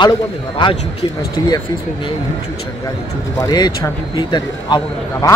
အားလုံးပဲမင်္ဂလာပါ UK Match Day ရဲ့ Facebook နဲ့ YouTube Channel ကနေကြိုဆိုပါရစေ Champion ပေးသက်တွေအားလုံးမင်္ဂလာပါ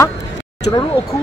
ကျွန်တော်တို့အခု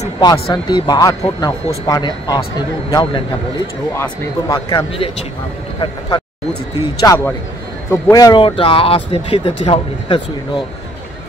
Super Sunday မှာ Tottenham Hotspur နဲ့ Arsenal တို့မြောက်လန်ဒန်ပေါ့လေကျွန်တော်တို့ Arsenal ဘက်မှာကံပြီးတဲ့အချိန်မှာတစ်ဖက်တစ်ဖက်ကိုစီတီကျသွားတယ်ဆိုပွဲကတော့ဒါ Arsenal ဖြစ်တဲ့တယောက်အနေနဲ့ဆိုရင်တော့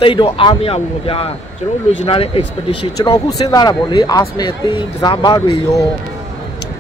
တိတ်တော့အားမရဘူးပေါ့ဗျာကျွန်တော်လိုချင်တဲ့ expectation ကျွန်တော်အခုစဉ်းစားတာပေါ့လေ Arsenal အသင်းကစားမတွေရော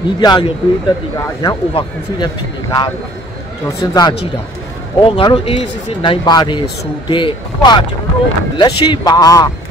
မိပြရောပေးသက်တွေကအရန် over confident ဖြစ်နေလားကျွန်တော်စဉ်းစားကြည့်တာ။ အော်ငါတို့ AACC နိုင်ပါတယ်ဆိုတဲ့ဟိုကကျွန်တော်တို့လက်ရှိမှာ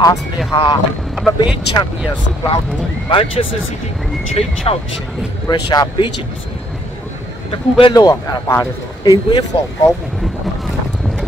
အာဆင်နယ်ဟာအမပေးချန်ပီယံဆူပလာကို Manchester City ကိုချိန်ချောက်ချင် pressure ပေးချင်တယ်ဆို။တခုပဲလောက်အောင်အဲ့ဒါပါတယ်ဆိုတော့အိမ်ဝေး form ကောင်းမှု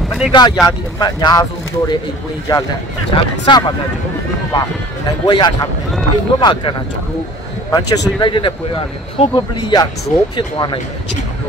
မနေ့ကယာဒီအမှတ်အများဆုံးပြောတဲ့အိမ်ဝေးရလက်ယာဒီစပါပြန်ကျွန်တော်တို့ဒီမှာနိုင်ပွဲရထားတယ်။အိမ်ဝေးမှာကန်တာကျွန်တော်တို့ Manchester United နဲ့ပွဲရတယ် probably ရ draw ဖြစ်သွားနိုင်တယ်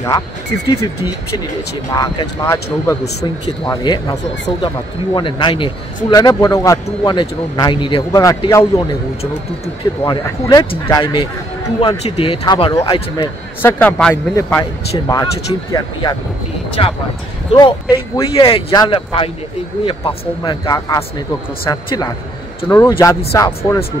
အချိန်လို့ဗျာ50-50ဖြစ်နေတဲ့အချိန်မှာကန်ချမာကကျွန်တော်ဘက်ကို swing ဖြစ်သွားတယ်နောက်ဆုံးအဆုံးသတ်မှာ3-1နဲ့9နဲ့ Fulham နဲ့ပွဲတော့က2-1နဲ့ကျွန်တော်9နေတယ်ဟိုဘက်ကတယောက်ရော့နေကိုကျွန်တော်2-2ဖြစ်သွားတယ်အခုလည်းဒီတိုင်းပဲ2-1ဖြစ်တယ်ထားပါတော့အဲ့ချိန်မဲ့ second by minute by အချိန်မှာချက်ချင်းပြန်ပေးရပြီးဒီကြပါသူတို့အိမ်ကွင်းရဲ့ရလက်ပိုင်းနဲ့အိမ်ကွင်းရဲ့ performance က Arsenal တို့ concern ဖြစ်လာတယ်ကျွန်တော်တို့ယာဒီဆာ Forest ကို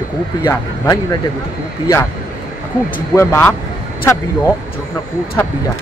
တကူပေးရတယ် Man United ကိုတကူပေးရတယ်အခုဒီပွဲမှာ ထပ်ပြီးတော့ကျွန်တော်နှစ်ခုထပ်ပေးရတယ်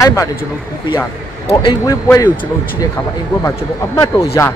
အဲ့မှာလည်းကျွန်တော်ကူပေးရတယ်ဟောအိမ်ကွင်းပွဲတွေကိုကျွန်တော်ကြည့်တဲ့အခါမှာအိမ်ကွင်းမှာကျွန်တော်အမှတ်တော့ရတယ်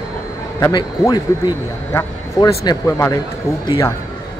ဒါပေမဲ့ဂိုးတွေပေးပေးနေရတယ်ညာ Forest နဲ့ပွဲမှာလည်းတကူပေးရတယ်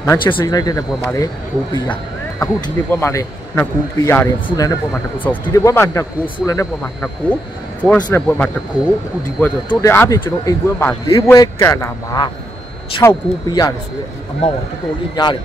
Manchester United နဲ့ပွဲမှာလည်းဂိုးပေးရတယ်အခုဒီနေ့ပွဲမှာလည်းနှစ်ခုပေးရတယ်ဖူလန်နဲ့ပွဲမှာနှစ်ခုဆိုဒီနေ့ပွဲမှာနှစ်ခုဖူလန်နဲ့ပွဲမှာနှစ်ခု Forest နဲ့ပွဲမှာတစ်ခုအခုဒီပွဲဆို total အပြင်ကျွန်တော်အိမ်ပွဲမှာ၄ပွဲကန်လာမှာ6ခုပေးရတယ်ဆိုတော့အမောက်တော်တော်လေးများတယ်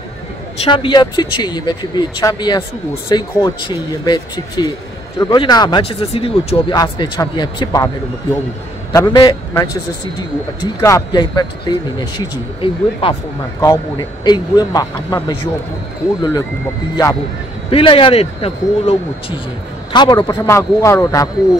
ချန်ပီယံဖြစ်ချင်ရင်ပဲဖြစ်ဖြစ်ချန်ပီယံဆုကိုစိန်ခေါ်ချင်ရင်ပဲဖြစ်ဖြစ်ကျွန်တော်ပြောချင်တာက Manchester City ကိုကြော်ပြီး Arsenal ချန်ပီယံဖြစ်ပါမယ်လို့မပြောဘူးဒါပေမဲ့ Manchester City ကိုအဓိကပြိုင်ဘက်တစ်သေးအနေနဲ့ရှိကြည့်အိမ်ဝင်း performance ကောင်းဖို့နဲ့အိမ်ဝင်းမှာအမှတ်မလျော့ဘူးကိုလွယ်လွယ်ကူမပြီးရဘူးပေးလိုက်ရတဲ့နှစ်ဂိုးလုံးကိုကြည့်ရင်ထားပါတော့ပထမဂိုးကတော့ဒါကို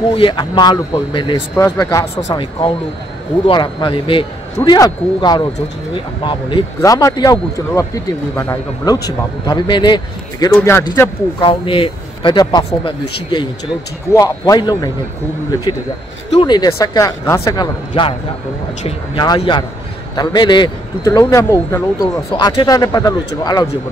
ကိုရဲ့အမှားလို့ပြောပေမဲ့လေ Spurs ဘက်ကအဆွတ်ဆောင်ရင်ကောင်းလို့ဂိုးသွားတာမှန်ပေမဲ့ ဒုတိယဂိုးကတော့ဂျိုဂျီနိုရဲ့အမှားပေါ့လေကစားမတယောက်ကိုကျွန်တော်တို့ကပြစ်တင်ဝေဖန်တာကြီးတော့မလုပ်ချင်ပါဘူးဒါပေမဲ့လည်းတကယ်လို့များဒီချက်ပိုကောင်းတဲ့ better performance မျိုးရှိခဲ့ရင်ကျွန်တော်ဒီကိုက avoid လုပ်နိုင်တဲ့ဂိုးမျိုးလည်းဖြစ်တယ်ဗျသူ့အနေနဲ့စက္ကန့်9စက္ကန့်လောက်ရတာဗျဘုံအချိန်အများကြီးရတာဒါပေမဲ့လည်းသူတစ်လုံးနဲ့မဟုတ်ဘူးနှလုံးသုံးတော့ဆိုအာထက်တာနဲ့ပတ်သက်လို့ကျွန်တော်အဲ့လောက်ကြီးမ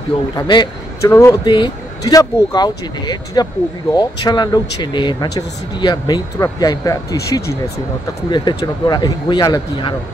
ပြောဘူးဒါပေမဲ့ကျွန်တော်တို့အသင်းဒီတက်ပိုကောင်းခြင်းနဲ့ဒီတက်ပိုပြီးတော့ challenge လုပ်ခြင်းနဲ့ Manchester City ရဲ့ main threat ပြိုင်ဘက်အဖြစ်ရှိခြင်းနဲ့ဆိုတော့တခုတည်းပဲကျွန်တော်ပြောတာအိမ်ခွင့်ရလည်းပြင်ရတော့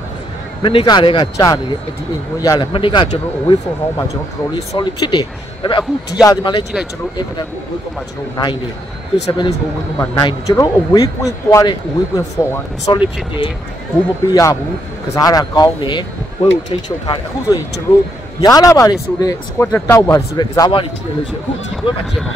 မနေ့ကတည်းကကြာနေတယ်ဒီအိမ်ခွင့်ရလဲမနေ့ကကျွန်တော် away from home မှာကျွန်တော်တော်တော်လေး solid ဖြစ်တယ်ဒါပေမဲ့အခုဒီရာဒီမှာလည်းကြည့်လိုက်ကျွန်တော် Everton ကို away မှာကျွန်တော်9တယ် Crystal Palace ကို away မှာ9တယ်ကျွန်တော် away ကွင်းသွားတဲ့ away ကွင်း4 solid ဖြစ်တယ်ဘိုးမပေးရဘူးကစားတာကောင်းတယ်ပွဲကိုထိချုပ်ထားတယ်အခုဆိုရင်ကျွန်တော်များလာပါတယ်ဆိုတော့ squad တောက်ပါတယ်ဆိုတော့ကစားပါတွေကြည့်လို့ရှိရင်အခုဒီပွဲမှာကြည့်ပါ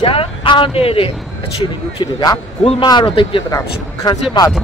ရန်အားနေတဲ့အခြေအနေမျိုးဖြစ်တယ်ဗျာဂိုးသမားကတော့တိတ်ပြတ်တာမရှိဘူးခံစစ်မှာဒီ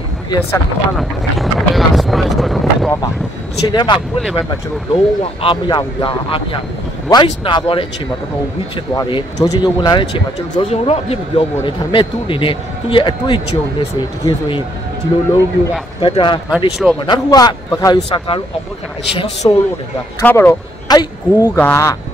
ဆက်ကွာလာတယ် ကစမိုင်းတော့ပြတ်သွားမှာအချိန်ထဲမှာကိုယ်လေဘက်မှာကျွန်တော်လုံးဝအားမရဘူးဗျာအားမရဘူး Rice နာသွားတဲ့အချိန်မှာတော်တော် weak ဖြစ်သွားတယ်ဂျော်ဂျင်ယိုဝင်လာတဲ့အချိန်မှာကျွန်တော်ဂျော်ဂျင်ယိုတော့အပြစ်မပြောဘူးလေဒါပေမဲ့သူ့အနေနဲ့သူ့ရဲ့အတွေ့အကြုံနဲ့ဆိုရင်တကယ်ဆိုရင်ဒီလိုလုံးမျိုးက better manage လုပ်မှာနောက်တစ်ခုကဘခါယူဆာကာတို့အောင်ပွဲခံတာအရင်ဆိုးလို့တယ်ဗျာထားပါတော့အဲ့ဂိုးက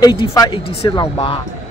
85 86လောက်မှာ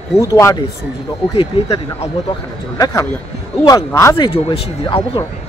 ဂိုးသွားတယ်ဆိုရင်တော့ okay ပေးသက်တယ်နော်အောင်ပွဲသွားခံတာကျွန်တော်လက်ခံလို့ရအခုက90ကျော်ပဲရှိသေးတယ်အောင်ပွဲကတော့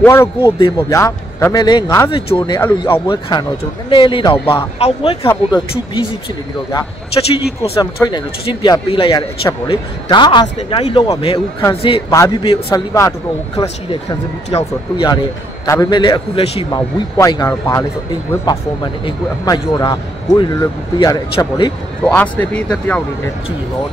ကိုကတော့ကိုအသေးပေါ့ဗျာဒါပေမဲ့လည်း90ကျော်နဲ့အဲ့လိုကြီးအောင်ပွဲခံတော့ကျွန်တော်နည်းနည်းလေးတောင်ပါအောင်ပွဲခံဖို့အတွက် true busy ဖြစ်နေပြီတော့ဗျာချက်ချင်းကြီး concern မထွက်နိုင်လို့ချက်ချင်းပြန်ပေးလိုက်ရတဲ့အချက်ပေါ့လေဒါအာစနယ်အများကြီးလောက်ရမယ်အခုခံစစ်ဘာဖြစ်ဖြစ်ဆလီဘာတော်တော် class ရှိတဲ့ခံစစ်မှုတစ်ယောက်ဆိုတွေ့ရတဲ့ဒါပေမဲ့လည်းအခုလက်ရှိမှာ weak point ကတော့ဘာလဲဆိုအိမ်ဝဲ performance နဲ့အိမ်ဝဲအမှတ်လျော့တာဂိုးတွေလွယ်လွယ်ကူပေးရတဲ့အချက်ပေါ့လေတော့ Arsenal ပေးတဲ့တယောက်အနေနဲ့ကြည့်ရင်တော့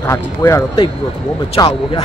ဒါဒီပွဲကတော့တိတ်ပြီးတော့သဘောမကျဘူးဗျာ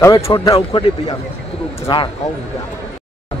ဒါပေမဲ့ Tottenham ခွက်တစ်ပေးရမယ်သူတို့ကစားတာကောင်းတယ်ဗျာအ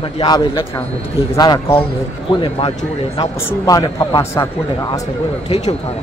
မှန်တရားပဲလက်ခံလို့ဒီကစားတာကောင်းတယ်ကိုယ်လည်းမကျိုးတယ်နောက်ပစူးမနဲ့ဖဖဆာကိုယ်လည်းအာဆင်ကိုယ်လည်းထိချုပ်ထားတာ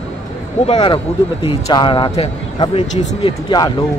ကိုဘက်ကတော့ကိုသူမတိကြာတာထက်ဒါပေမဲ့ဂျေဆုရဲ့ဒုတိယအလုံး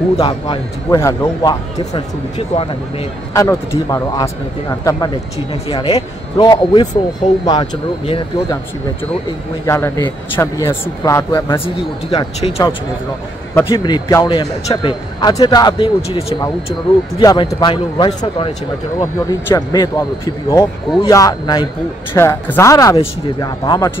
ကိုသာပါရင်ဒီပွဲဟာလုံးဝ different ဆိုပြီးဖြစ်သွားနိုင်ပေမဲ့အဲ့တော့ဒီမှာတော့ Arsenal ကတတ်မှတ်တဲ့ကြီးနေခဲ့ရတယ်။ပြီးတော့ away from home မှာကျွန်တော်တို့အမြဲတမ်းပြောကြမှာရှိပဲကျွန်တော်တို့အိမ်ဝင်ရလာတဲ့ Champion Super အတွက် Man City ကိုအဓိကချိန်ချောက်ချင်တယ်ဆိုတော့မဖြစ်မနေပြောင်းလဲရမယ်အချက်ပဲအာချက်တာအသင်းကိုကြည့်တဲ့ချိန်မှာအခုကျွန်တော်တို့ဒုတိယပိုင်းတစ်ပိုင်းလုံး right track သွားတဲ့အချိန်မှာကျွန်တော်တို့ကမျောလင်းချက်မဲ့သွားလို့ဖြစ်ပြီးတော့ကိုရနိုင်ဖို့ထက်ကစားတာပဲရှိတယ်ဗျာဘာမှထိ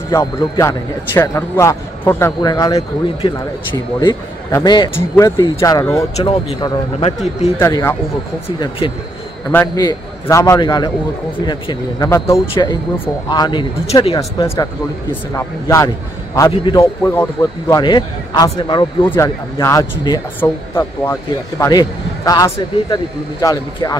ထိရောက်မလုပ်ပြနိုင်တဲ့အချက်နောက်တစ်ခုက Tottenham ကိုယ်တိုင်ကလည်း green ဖြစ်လာတဲ့အချိန်ပေါ့လေ ဒါပေမဲ့ဒီပွဲသေးကြတာတော့ကျွန်တော်အမြင်တော့တော့နံပါတ်1ပေးတက်တွေက over confident ဖြစ်နေနံပါတ်2 ကစားမတွေကလည်း over confident ဖြစ်နေတယ်နံပါတ်3ချက် in win for အားနေတယ်ဒီချက်တွေက Spurs ကတော်တော်လေးပြင်ဆင်လာဖို့ရတယ်ဘာဖြစ်ဖြစ်တော့ပွဲကောင်းတစ်ပွဲပြီးသွားတယ်အာဆင်မှာတော့ပြောကြတယ်အများကြီးနဲ့အဆုံးသတ်သွားခဲ့တာဖြစ်ပါတယ်ဒါအာဆင်ပေးတက်တွေဒီလိုကြလည်းမိခင်အာ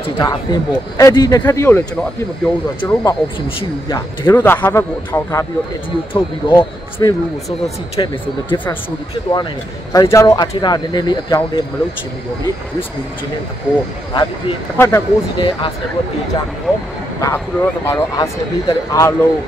တီတာအသင်းပေါ့အဲ့ဒီနှစ်ခတ်တည်းကိုလည်းကျွန်တော်အပြစ်မပြောဘူးဆိုတော့ကျွန်တော်တို့မှာ option မရှိဘူးပြတကယ်လို့ဒါ Harvard ကိုအထောက်ထားပြီးတော့ Eddie ကိုထုတ်ပြီးတော့ Smith Rule ကိုစောစောစီချက်မယ်ဆိုတော့ different story ဖြစ်သွားနိုင်တယ်ဒါကြတော့အာတီတာနည်းနည်းလေးအပြောင်းအလဲမလုပ်ချင်ဘူးပေါ့လေ risk management နဲ့တကောဒါဖြစ်ဖြစ်တစ်ဖက်တစ်ကိုးစီနဲ့အာဆင်ကိုတေးကြပြီးတော့ဒါအခုတော့ဒီမှာတော့အာဆင်ပေးတဲ့အားလုံး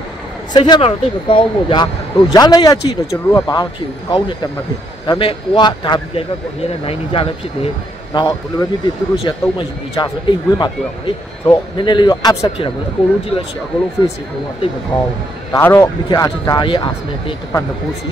စိတ်ထဲမှာတော့တိတ်မကောင်းဘူးဗျာဟိုရလက်ရကြည့်တော့ကျွန်တော်တို့ကဘာမှဖြစ်ဘူးကောင်းတဲ့တက်မှတ်ဖြစ်ဒါပေမဲ့ကိုကဒါဘီတိုင်ဘက်ကိုအများနဲ့နိုင်နေကြလည်းဖြစ်တယ်တော့ဘယ်လိုပဲဖြစ်ဖြစ်သူတို့ရှိသုံးမှယူနေကြဆိုအိမ်ဝင်းမှာပြောရမှာလေတော့နည်းနည်းလေးတော့ upset ဖြစ်တာပေါ့လေအကုန်လုံးကြည့်လို့ရှိရင်အကုန်လုံး face ကိုတော့တိတ်မကောင်းဘူးဒါကတော့မီကယ်အာတီတာရဲ့ Arsenal တဲ့တစ်ပတ်နှစ်ခုစီ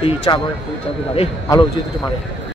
ဒီကြတော့ပို့ကြပြပါလေအားလုံးကျေးဇူးတင်ပါတယ်